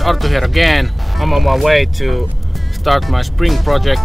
It's Arttu here again. I'm on my way to start my spring project.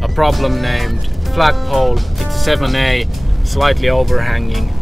A problem named flagpole. It's a 7A, slightly overhanging,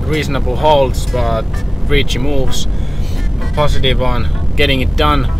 reasonable holds, but reachy moves. I'm positive on getting it done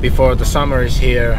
before the summer is here.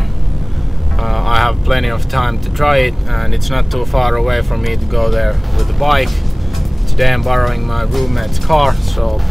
Uh, I have plenty of time to try it and it's not too far away for me to go there with the bike. Today I'm borrowing my roommate's car, so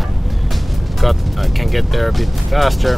got I can get there a bit faster.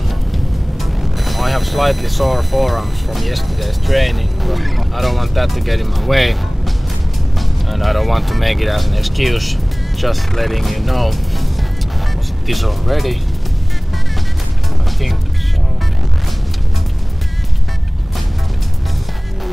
I have slightly sore forearms from yesterday's training, but I don't want that to get in my way. And I don't want to make it as an excuse, just letting you know. Was this already? I think so.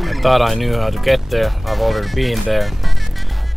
I thought I knew how to get there, I've already been there,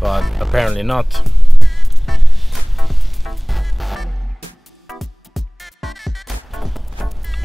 but apparently not.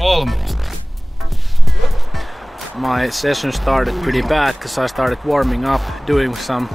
Almost. My session started pretty bad because I started warming up, doing some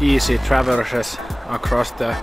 easy traverses across the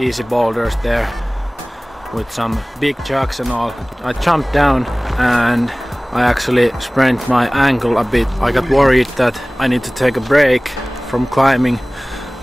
easy boulders there with some big chucks and all. I jumped down and I actually sprained my ankle a bit. I got worried that I need to take a break from climbing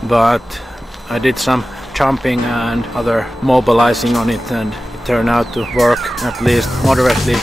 but I did some jumping and other mobilizing on it and turn out to work at least moderately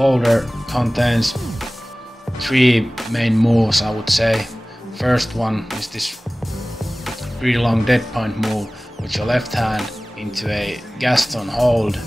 boulder contains three main moves I would say. First one is this pretty long dead point move with your left hand into a Gaston hold.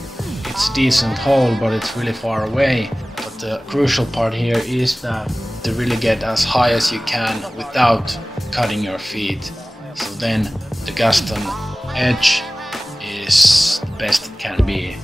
It's a decent hold but it's really far away. But the crucial part here is that to really get as high as you can without cutting your feet. So then the Gaston edge is the best it can be.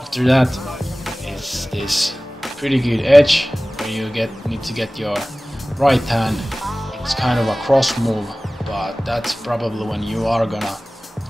After that this pretty good edge where you get need to get your right hand. It's kind of a cross move, but that's probably when you are gonna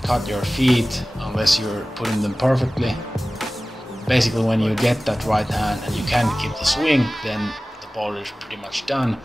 cut your feet unless you're putting them perfectly. Basically when you get that right hand and you can keep the swing, then the ball is pretty much done.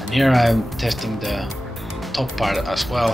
And here I'm testing the top part as well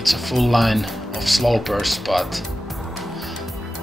it's a full line of slopers but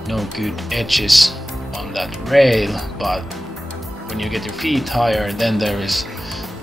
no good edges on that rail. But when you get your feet higher then there is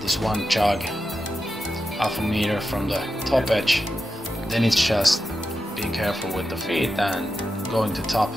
this one jug half a meter from the top edge. Then it's just being careful with the feet and going to top.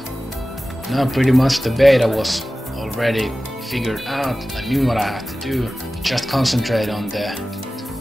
Now pretty much the beta was already figured out. I knew what I had to do. Just concentrate on the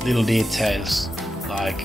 little details like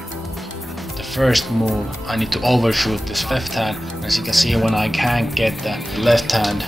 first move I need to overshoot this left hand. As you can see when I can't get the left hand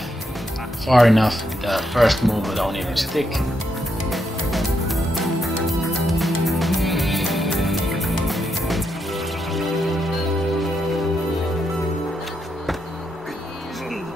far enough, the first move don't even stick.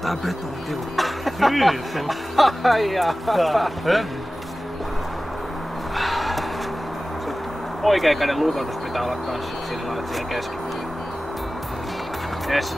Tää on beton tiukka. Ai jaa. Oikea käden lukotus pitää olla kans sillä lailla, että siihen keskittyy. Yes.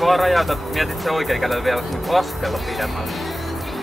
Vaan rajata, mietit se oikein kädellä vielä niinku askella pidemmälle.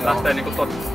Lähtee niinku tot...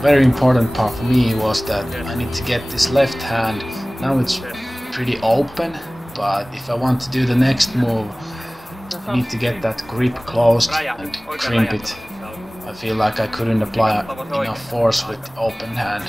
very important part for me was that I need to get this left hand. Now it's pretty open, but if I want to do the next move, I need to get that grip closed and crimp it. I feel like I couldn't apply enough force with open hand.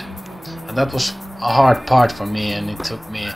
And that was a hard part for me and it took me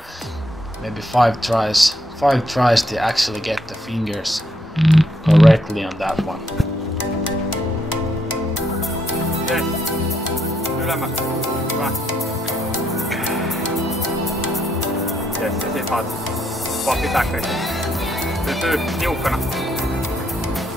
maybe five tries five tries to actually get the fingers correctly on that one. Ylemmäs. Hyvä. Yes, ja sit haet. Vaan pitää kriittää. Pysyy tiukkana.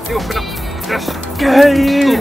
Tiukkana. Yes. Okei!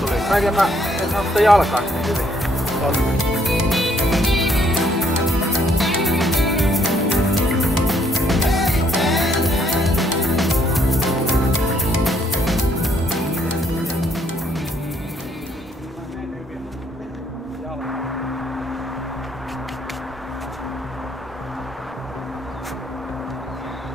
Tuli. Näin mä en saa sitä jalkaa niin hyvin.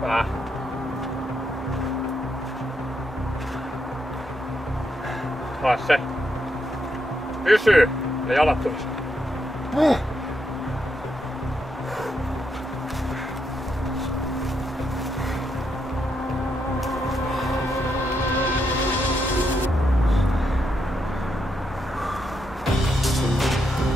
Vähän. Hae se. Pysyy. Ja jalat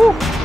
tulis.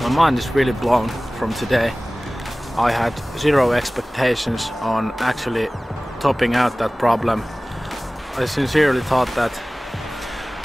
My mind is really blown from today. I had zero expectations on actually topping out that problem. I sincerely thought that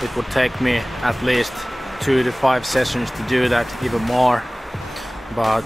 it would take me at least two to five sessions to do that, even more. But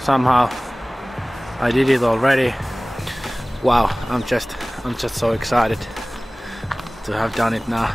somehow I did it already. Wow, I'm just I'm just so excited to have done it now.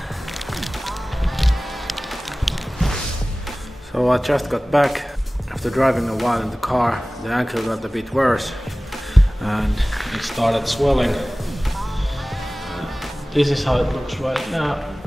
So I just got back after driving a while in the car. The ankle got a bit worse and it started swelling. Uh, this is how it looks right now.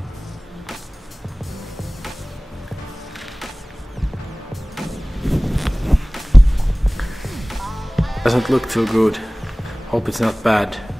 Doesn't look too good. Hope it's not bad.